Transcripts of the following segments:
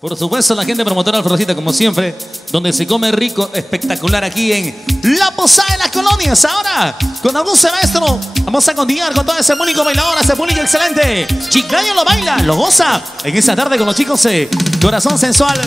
Por supuesto, la gente promotora Alfredita, como siempre, donde se come rico, espectacular aquí en La Posada de las Colonias. Ahora, con algún semestre, vamos a continuar con todo ese público bailador, ese público excelente. Chicayo lo baila, lo goza en esa tarde con los chicos de Corazón Sensual.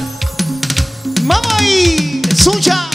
¡Mamá y suya!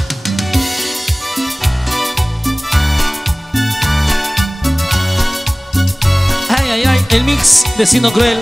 Ay, ay, ay, el mix de Sino Cruel.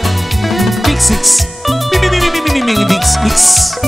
Mixix. Mix.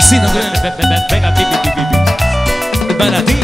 Sino Cruel. Venga, Para ti.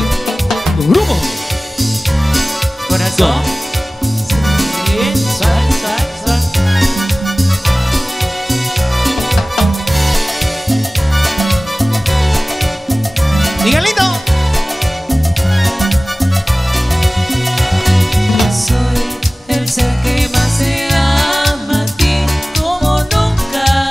Grupo. Corazón.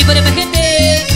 Y para gente,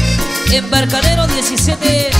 Embarcadero 17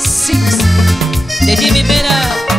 Six de Jimmy Mera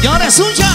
Y ahora es suya.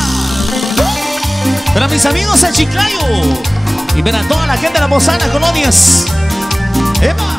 Para mis amigos en Chiclayo. Y para toda la gente de la Posada Colonias. Eva.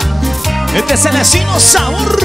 Este es el vecino sabor.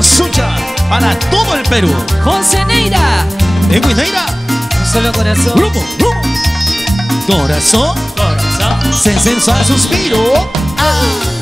Suya. Para todo el Perú. José Neira, En Guineira. un solo corazón. Grupo, grupo. Corazón. Corazón. Se sensual suspiro. Puertas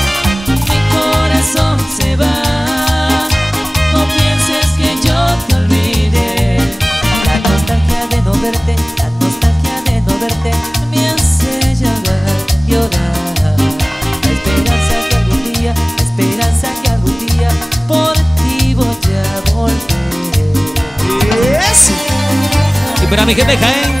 Y para mi gente de Jaén,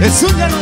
Es un ganó.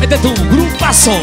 este es tu grupazo.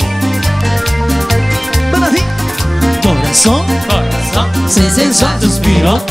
Corazón, Corazón, sin sensual suspiro.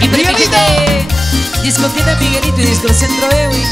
Y para mi gente, discotienda Miguelito y Disco Centro Ewi.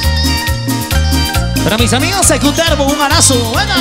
Para mis amigos, Ecuterbo, un abrazo. Buena.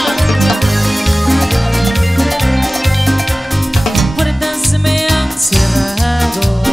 Cerrado,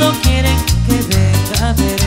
no quieren que venga a verte.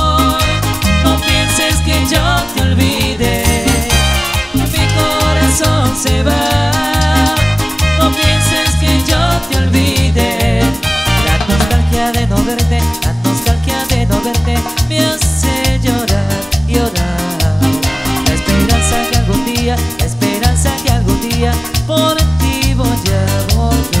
Esperanza que algún día por ti voy a volver.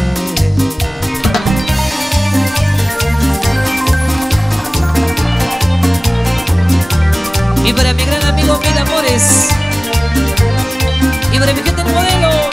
Y para mi gran amigo Mil Amores Y para mi gente del modelo.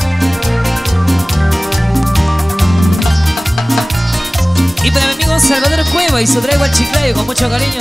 Y para mi amigo Salvador Cueva y su traigo al chiclayo con mucho cariño.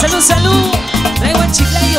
Salud, salud, traigo al chiclayo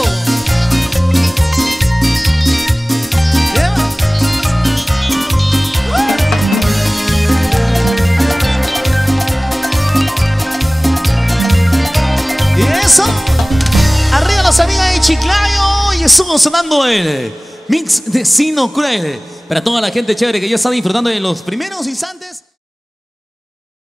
Chiclayo. Y estuvo sonando el mix de Sino Cruel. Para toda la gente chévere que ya está disfrutando de los primeros instantes.